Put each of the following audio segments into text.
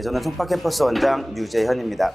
네, 저는 송파 캠퍼스 원장 유재현입니다.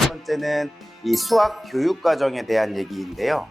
첫 번째는 이 수학 교육 과정에 대한 얘기인데요.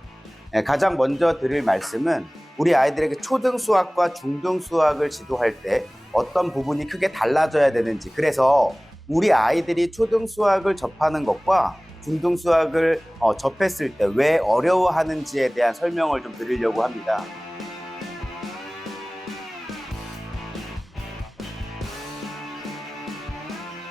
네, 가장 먼저 드릴 말씀은 우리 아이들에게 초등 수학과 중등 수학을 지도할 때 어떤 부분이 크게 달라져야 되는지 그래서 우리 아이들이 초등 수학을 접하는 것과 중등 수학을 어, 접했을 때 왜 어려워하는지에 대한 설명을 좀 드리려고 합니다.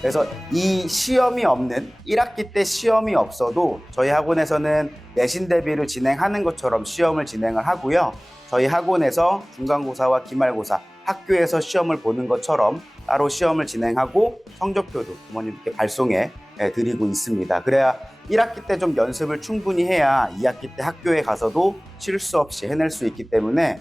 그래서 이 시험이 없는 1학기 때 시험이 없어도 저희 학원에서는 내신 대비를 진행하는 것처럼 시험을 진행을 하고요. 저희 학원에서 중간고사와 기말고사 학교에서 시험을 보는 것처럼 따로 시험을 진행하고 성적표도 부모님께 발송해 예, 드리고 있습니다. 그래야 1학기 때 좀 연습을 충분히 해야 2학기 때 학교에 가서도 실수 없이 해낼 수 있기 때문에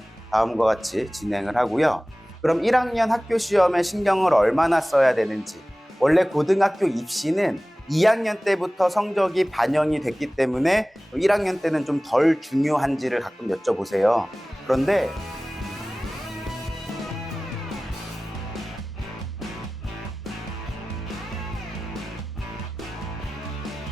다음과 같이 진행을 하고요. 그럼 1학년 학교 시험에 신경을 얼마나 써야 되는지 원래 고등학교 입시는 2학년 때부터 성적이 반영이 됐기 때문에 1학년 때는 좀 덜 중요한지를 가끔 여쭤보세요. 그런데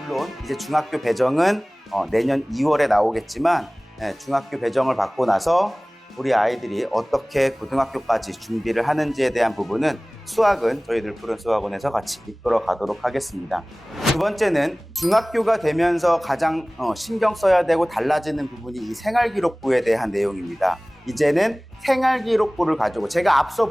물론 이제 중학교 배정은 어, 내년 2월에 나오겠지만 예, 중학교 배정을 받고 나서 우리 아이들이 어떻게 고등학교까지 준비를 하는지에 대한 부분은 수학은 저희들 푸른 수학원에서 같이 이끌어 가도록 하겠습니다. 두 번째는 중학교가 되면서 가장 어, 신경 써야 되고 달라지는 부분이 이 생활기록부에 대한 내용입니다. 이제는 생활기록부를 가지고 제가 앞서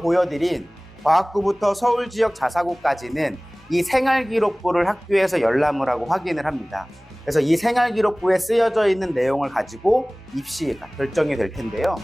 보여드린 과학구부터 서울 지역 자사고까지는 이 생활기록부를 학교에서 열람을 하고 확인을 합니다. 그래서 이 생활기록부에 쓰여져 있는 내용을 가지고 입시가 결정이 될 텐데요.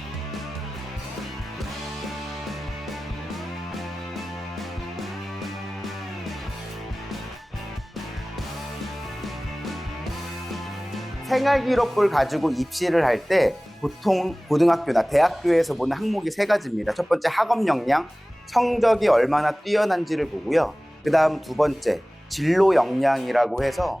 생활 기록부를 가지고 입시를 할 때 보통 고등학교나 대학교에서 보는 항목이 세 가지입니다. 첫 번째 학업 역량, 성적이 얼마나 뛰어난지를 보고요. 그 다음 두 번째 진로 역량이라고 해서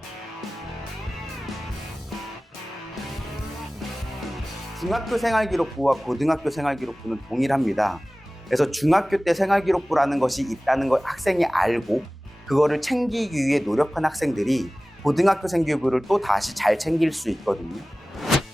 중학교 생활기록부와 고등학교 생활기록부는 동일합니다. 그래서 중학교 때 생활기록부라는 것이 있다는 걸 학생이 알고 그거를 챙기기 위해 노력한 학생들이 고등학교 생기부를 또 다시 잘 챙길 수 있거든요.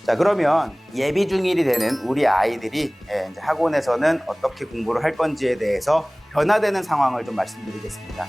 자 그러면 예비 중일이 되는 우리 아이들이 예, 이제 학원에서는 어떻게 공부를 할 건지에 대해서 변화되는 상황을 좀 말씀드리겠습니다.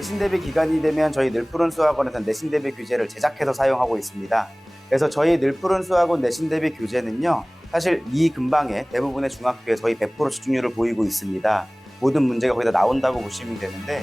내신 대비 기간이 되면 저희 늘푸른 수학원에서 내신 대비 교재를 제작해서 사용하고 있습니다. 그래서 저희 늘푸른 수학원 내신 대비 교재는요, 사실 이 근방에 대부분의 중학교에 저희 100% 수준률을 보이고 있습니다. 모든 문제가 거기다 나온다고 보시면 되는데,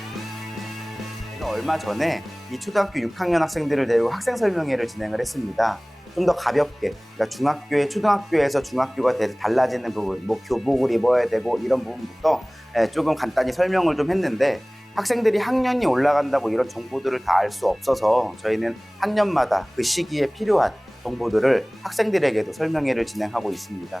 얼마 전에 이 초등학교 6학년 학생들을 데리고 학생 설명회를 진행을 했습니다. 좀 더 가볍게, 그러니까 중학교에 초등학교에서 중학교가 달라지는 부분, 뭐 교복을 입어야 되고 이런 부분부터 예, 조금 간단히 설명을 좀 했는데 학생들이 학년이 올라간다고 이런 정보들을 다 알 수 없어서 저희는 학년마다 그 시기에 필요한 정보들을 학생들에게도 설명회를 진행하고 있습니다.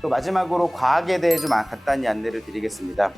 또 마지막으로 과학에 대해 좀 간단히 안내를 드리겠습니다.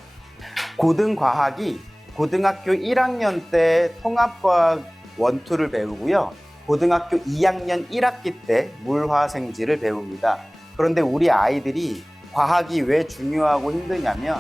고등과학이 고등학교 1학년 때 통합과학 원투를 배우고요. 고등학교 2학년 1학기 때 물화생지를 배웁니다. 그런데 우리 아이들이 과학이 왜 중요하고 힘드냐면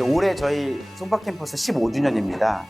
올해 저희 송파 캠퍼스 15주년입니다.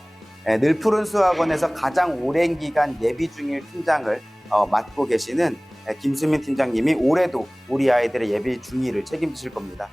늘 푸른 수학원에서 가장 오랜 기간 예비 중일 팀장을 어, 맡고 계시는 예, 김수민 팀장님이 올해도 우리 아이들의 예비 중일을 책임지실 겁니다.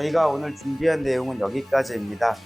저희가 오늘 준비한 내용은 여기까지입니다.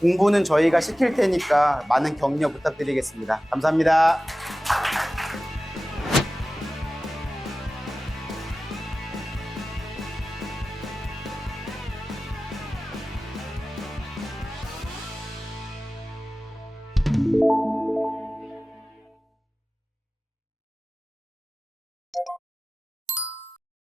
공부는 저희가 시킬 테니까 많은 격려 부탁드리겠습니다. 감사합니다.